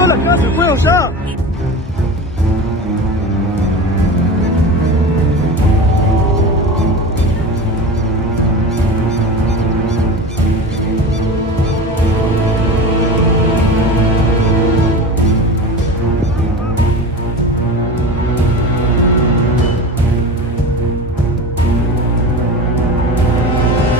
喝了开水会有事儿